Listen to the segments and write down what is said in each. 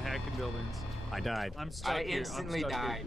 Hacking buildings. I died. I'm stuck I here. I'm instantly stuck here. died.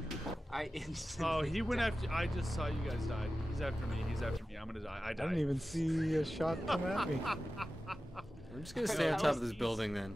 I instantly. Oh, he went died. after. I just saw you guys died. He's after me. He's after me. I'm gonna die. I I didn't even see a shot come at me. I'm just gonna stay on top of this building then.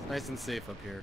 It's nice and safe up here.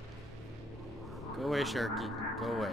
Go away, Sharky. Go away.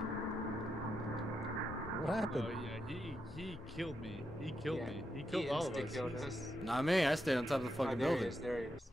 What happened? Oh yeah, he he killed me. He killed Yeah, me. He killed all of us. insta-killed us. Not me. I stayed on top of the Oh, fucking ah, there he is. There he is.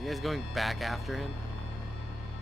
You guys going back after him?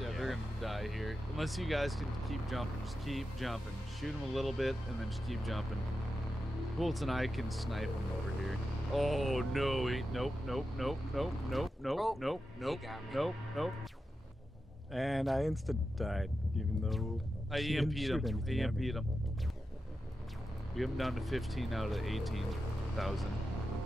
Yeah, they're gonna die here. Unless you guys can keep jumping, just keep jumping. Shoot him a little bit and then just keep jumping. Bulls and I can snipe him over here. Oh no, he, nope, nope, nope, nope, nope, nope, Oh, nope, he nope, nope, nope. And I instant died, even though I he didn't EMP'd him. I anything at. EMP'd him. We have him down to 15 out of 18,000.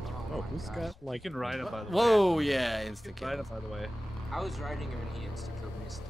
Oh, Oh, my who's gosh. got You like can ride him by the way. Whoa, yeah, You insta can ride him by the way. I was riding him and he insta killed me still.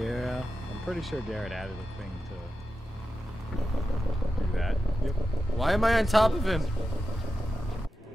Yeah, I'm pretty sure Garrett added a thing to do that. Yep. Why am I on top of him?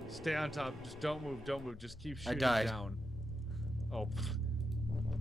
Stay on top. Just don't move. Don't move. Just keep shooting I shooting died. down. Oh.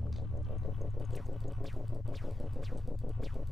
Pff.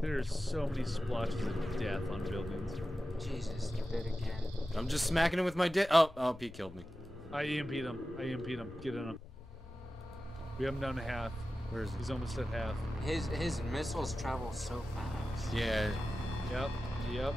There's so many splotches of death on buildings. Jesus, you did again. I'm just smacking him with my dick. Oh, oh, he killed me. I EMP'd him. I EMP'd him. Get in him. We have him down to half. Where is he? He's almost at half. His his missiles travel so fast. Yeah. Yep. Yep.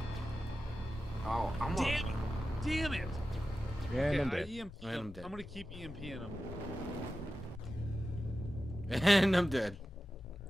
Oh, I'm a, Damn it! Damn it! And Okay, I'm I dead. EMP'd And him. I'm dead. I'm gonna keep EMPing him. And I'm dead.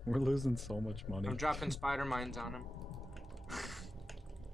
We're losing so much money. I'm dropping spider mines on him.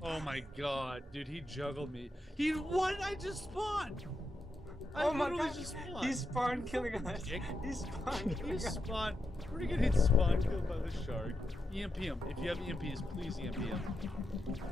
Oh my god, dude, he juggled me. He what? I just spawned. I oh my god, just spawned. he spawned killing us. Dick. He spawned He killing us. spawned. We're gonna get hit spawn killed by the shark. EMP him. If you have EMPs, please EMP him.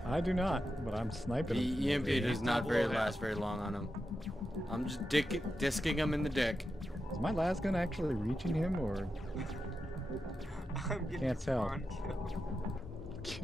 I do not, but I'm sniping him. The EMP does not very last very long on him. I'm just dick disking him in the dick. Is my last gun actually reaching him, or I'm getting Can't tell. spawn.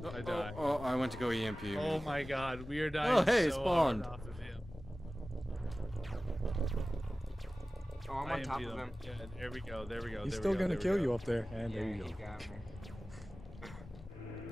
I oh, die. Oh, oh, I went to go EMP. you. Oh my god, we are dying Oh, hey, so spawned. hard off of him. Oh, I'm on top of him. Yeah, there we go, there we go. he's there still we go, gonna kill go. you up there? And yeah, there you he go. got me.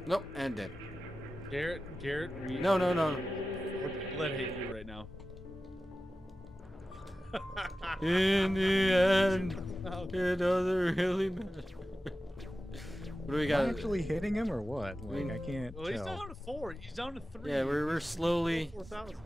Nope, and dead. Garrett, Garrett, we No, no, no. What people that hate you right now. In the end, it doesn't really matter. what do we Am got? I actually hitting him or what? Like mean- I can't Well, he's tell. down to four. He's down to three. Yeah, we're, we're slowly. Four thousand.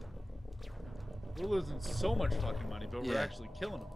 We're losing so much fucking money, but we're actually killing them.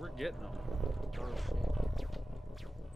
We're getting them. Oh.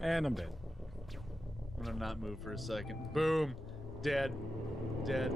And I'm dead. I'm gonna not move for a second. Boom. Dead. Dead.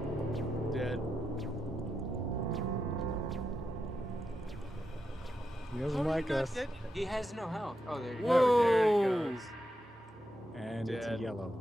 He doesn't are you like us. dead? He has no health. Oh, there you There- go. there it Whoa. goes. And it's yellow.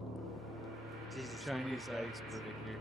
Jesus, somebody Chinese icebreaker.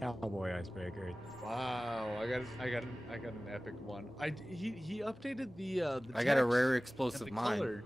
Cowboy icebreaker. Wow, I got I got an, I got an epic one. I he he updated the uh the I got a rare explosive the mine. color.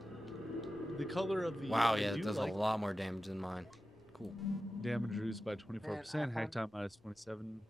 The color of the Wow, yeah, it does like a lot more damage than mine. Cool. damage reduced by 24%, Man, hack time minus 27.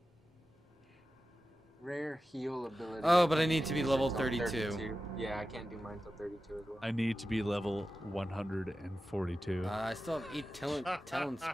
Rare heal ability. Oh, but I need to be level on 32. Yeah, I can't do mine till 32 as well. I need to be level 142. Uh, I still have eight talent talents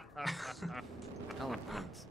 talent points.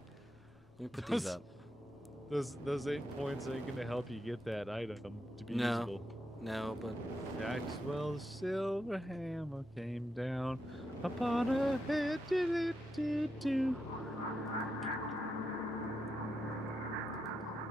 Let me put these up. Those those eight points ain't gonna help you get that item to be No. useful. No, but Maxwell's silver hammer came down upon a head. Do, do, do.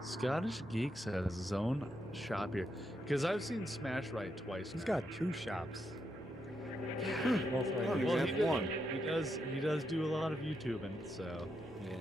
Scottish Geeks has his own shop here. Because I've seen Smash Right twice. He's now. got two shops. Both right Oh. Well, have he, does, one. he does. He does do a lot of YouTubing. So, yeah.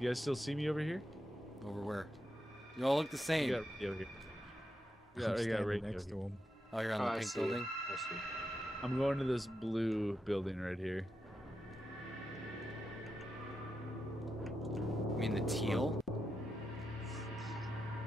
you guys still see me over here? Over where? You all look the same. You got radio here. I'm Yeah, I got standing radio next here. to him. Oh, you're on Oh, the ah, I pink see building. I see. I'm going to this blue building right here. You mean the teal?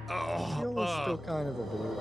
Oh, Teal is still oh. kind of a blue.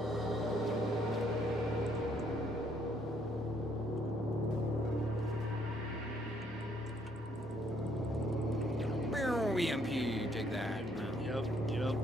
Meow, EMP, take that. Yep, yep.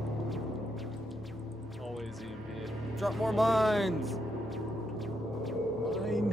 Always EMP. Drop more mines. Mine.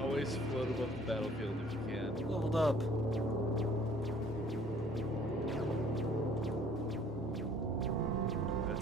Always float above the battlefield if you can. Leveled up.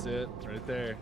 That's it, right there.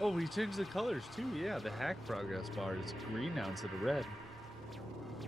Oh, we changed the colors too. Yeah, the hack progress bar is green now instead of red.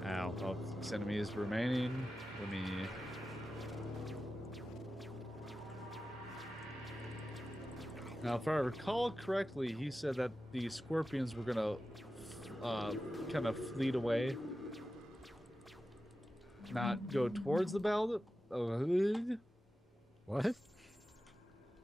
Ow. Oh, six enemies remaining. Let me. Now, if I recall correctly, he said that the scorpions were gonna uh, kind of fleet away, not go towards the battle. Uh, What?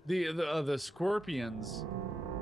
The the, uh, the scorpions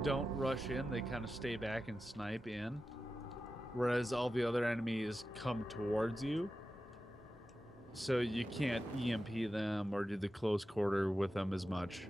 don't rush in; they kind of stay back and snipe in, whereas all the other enemies come towards you. So you can't EMP them or do the close quarter with them as much,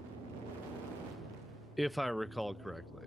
if I recall correctly.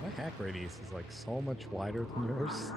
My hack radius is like so much wider than yours.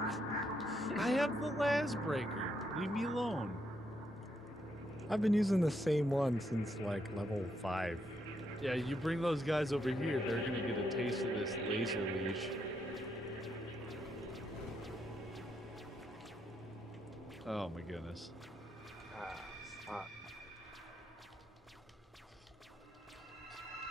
I have the last breaker. Leave me alone. I've been using the same one since like level five. Yeah, you bring those guys over here, they're gonna get a taste of this laser leash. Oh my goodness. Ah, fuck.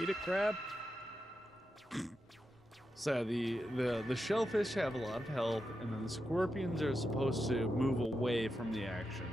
Eat it, crab. So the, the the shellfish have a lot of health, and then the scorpions are supposed to move away from the action.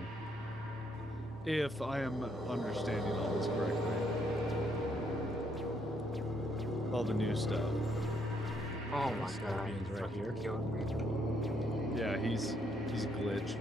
If I am understanding all this correctly. All the new stuff. Oh my god. Scorpions right here. Killed me. Yeah, he's he's glitched.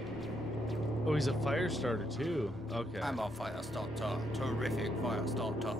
Oh, he's a fire starter too. Okay. I'm a fire starter. Terrific fire starter.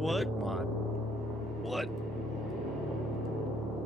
What? Epic mod. What?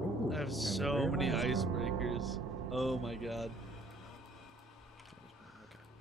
Ooh, I have so many am I? icebreakers. Oh my god.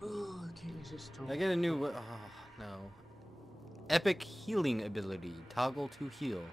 Oh, okay, it's just I get a new. Oh, no. Epic healing ability. Toggle to heal.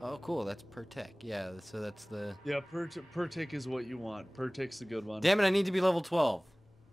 Oh, cool. That's per tick. Yeah, so that's the. Yeah, per, per tick is what you want. Per tick's a good one. Damn it! I need to be level 12.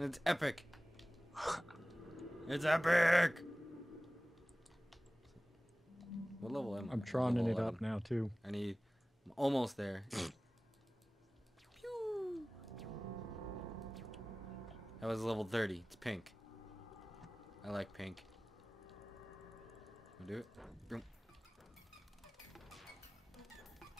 It's epic. It's epic. What level am I? I'm trawning it 11. up now too. I need. I'm almost there. That was level 30. It's pink. I like pink. We'll do it. Boom.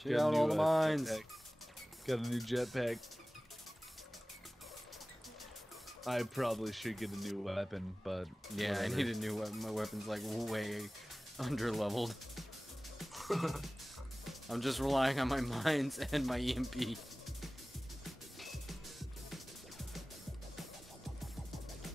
Shoot out all the uh, mines. jetpack. Got a new jetpack. I probably should get a new weapon, but Yeah, I need a new weapon. My weapon's like way under leveled. I'm just relying on my mines and my EMP.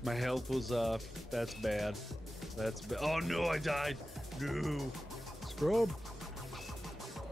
My health was off. That's bad. That's bad. Oh no, I died. No. Scrub.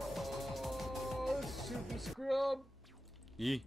Oh, super scrub. Yee.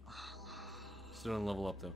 Still don't level up though.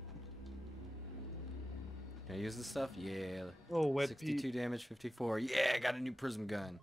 Can I use this stuff? Yeah. Oh, wet 62 Pete. damage, 54. Yeah, I got a new prism gun.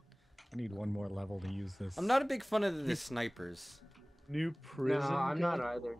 I need one more level to use this. I'm not a big fan of the snipers. New prism? No, I'm not either.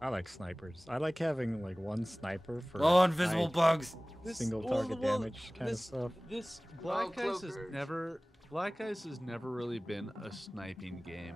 I like snipers. I like having like one sniper for Oh, invisible bugs. Single well, target well, damage kind this- of stuff. This Black Oh, Ice has never Black Ice has never really been a sniping game.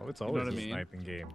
Oh, it's know always what I a mean? sniping game.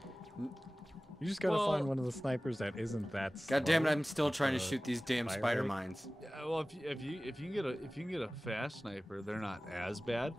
You just gotta Well- find one of the snipers that isn't that. God damn it. I'm still trying to uh, shoot these damn fire spider rate. mines. Yeah, well, if you, if you if you can get a if you can get a fast sniper, they're not as bad.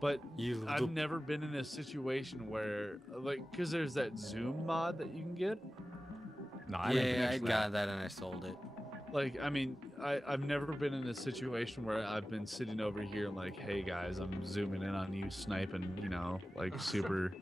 But You I've never been in a situation where like because there's that zoom mod that you can get. No, I don't yeah, I got that and I sold it. Like I mean, I I've never been in a situation where I've been sitting over here and like, hey guys, I'm zooming in on you, sniping, you know, like super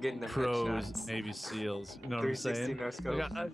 Getting the pros. Navy SEAls. You know what I'm saying? no scope. Like, I,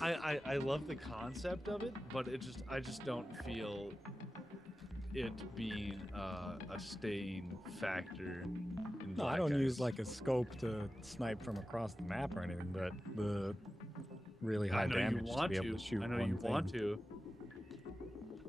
I, I, I love the concept of it, but it just I just don't feel it being uh, a staying factor. In No, I don't use like a scope to snipe from across the map or anything, but the really high damage you want to to. be able to shoot I know you thing. want to.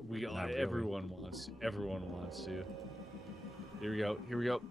We all, Not really. everyone wants. Everyone wants to. Here we go. Here we go.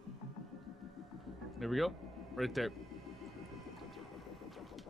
There we go. Right there.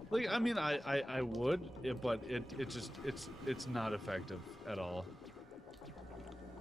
Like, I mean, I, I, I would, but it, it just, it's, it's not effective at all.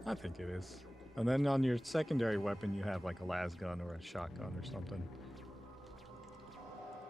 I think it is. And then on your secondary weapon, you have like a las gun or a shotgun or something.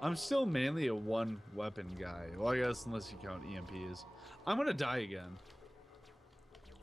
I'm still mainly a one weapon guy. Well, I guess unless you count EMPs. I'm gonna die again.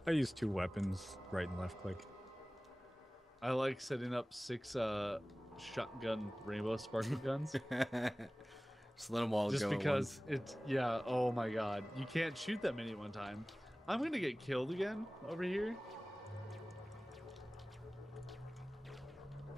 I use two weapons, right and left click. I like setting up six uh shotgun rainbow sparkle guns Just let them all just go. at because once. it's yeah. Oh my god, you can't shoot that many at one time. I'm gonna get killed again over here.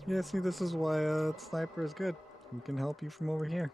Yeah, see, this is why uh, sniper is good. We can help you from over here.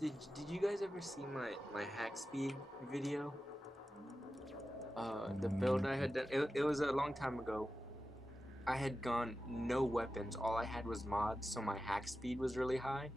Did Did you guys ever see my my hack speed video? Uh, the build I had done. It, it was a long time ago. I had gone no weapons. All I had was mods, so my hack speed was really high,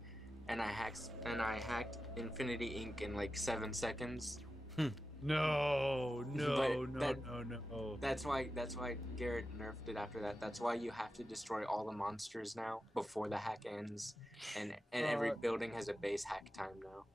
and I hacked and I hacked Infinity Ink in like seven seconds. No, no, no, that- no, no. That's why that's why Garrett nerfed it after that. That's why you have to destroy all the monsters now before the hack ends, and and every Uh, building has a base hack time now.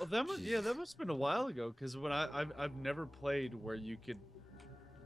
Oh, that must, yeah, that must have been a while ago. Because when I I've, I've never played where you could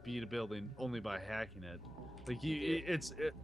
beat a building only by hacking it. Like you, it, it's it,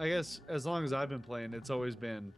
I guess as long as I've been playing, it's always been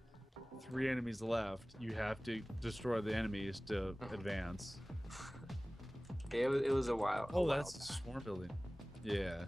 three enemies left. You have to destroy the enemies to Uh-huh. advance. It was, it was a while. a Oh, while that's back. swarm building. Yeah.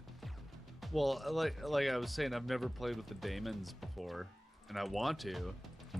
Well, like like I was saying, I've never played with the daemons before, and I want to.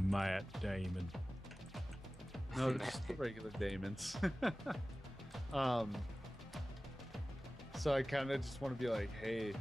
Matt Damon. No, just the regular daemons. um. So I kind of just want to be like, hey,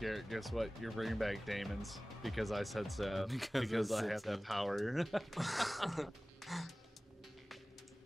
Garrett, guess what? You're bringing back daemons because I said so. Because I Because, I have so. that power.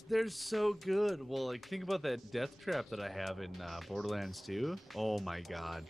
They're so good. Well, like think about that death trap that I have in uh, Borderlands 2. Oh my god.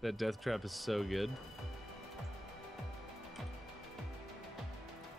That death trap is so good.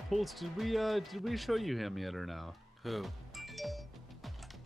Pulse, did we uh did we show you him yet or no? Who?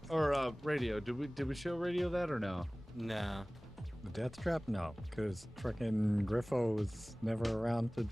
Or uh radio, did we did we show radio that or no? No. The death trap? No, because frickin' Griffo was never around to.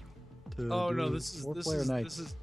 to Oh no, this is this is nights. this is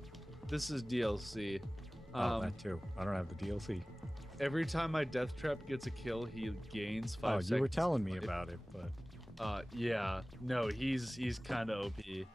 this is DLC. oh, Um, that too. I don't have the DLC. every time my death trap gets a kill, he gains Oh, five you were telling me about it, but Uh, yeah, no, he's he's kind of OP.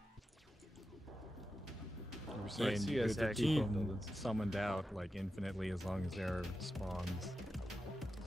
you were saying see you you guys could hack keep them summoned out like infinitely as long as there are spawns.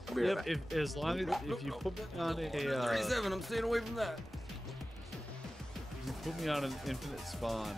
I'll be right Yep, back. if as long as if you put me on a uh, if 37. I'm staying away from that. you put me on an infinite spawn,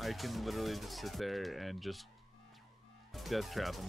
I can literally just sit there and just death trap him.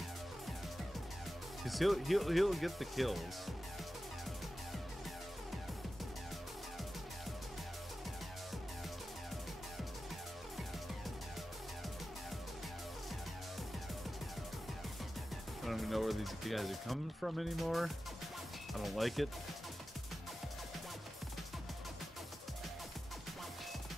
Cause he'll he'll he'll get the kills. Know where these guys are coming from anymore. I don't like it.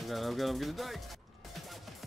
Oh god, oh god, I'm gonna die.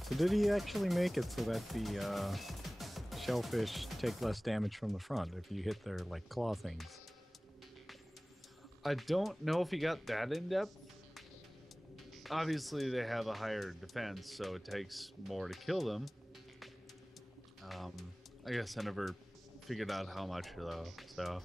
So did he actually make it so that the uh, shellfish take less damage from the front if you hit their like claw things? I don't know if he got that in depth. Obviously, they have a higher defense, so it takes more to kill them. Um, I guess I never figured out how much though. So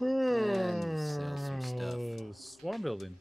And sell some stuff. Uh, swarm building.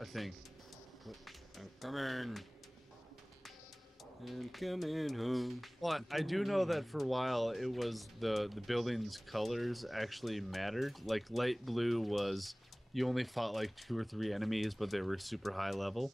I think. I'm coming. I'm coming home. Well, I I do know that for a while it was the the building's colors actually mattered. Like light blue was you only fought like two or three enemies, but they were super high level.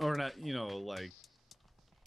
Or not, you know, like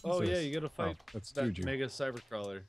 oh yeah, you gotta fight Oh, that's that Juju. mega cybercrawler.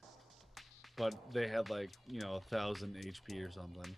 But they had like you know a thousand HP or something.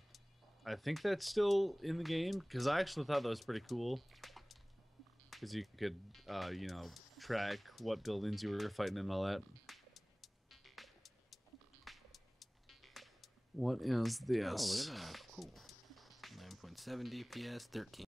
I think that's still in the game because I actually thought that was pretty cool because you could, uh, you know, track what buildings you were fighting and all that. What is Oh, look this? at that. Cool. 9.7 DPS, 13.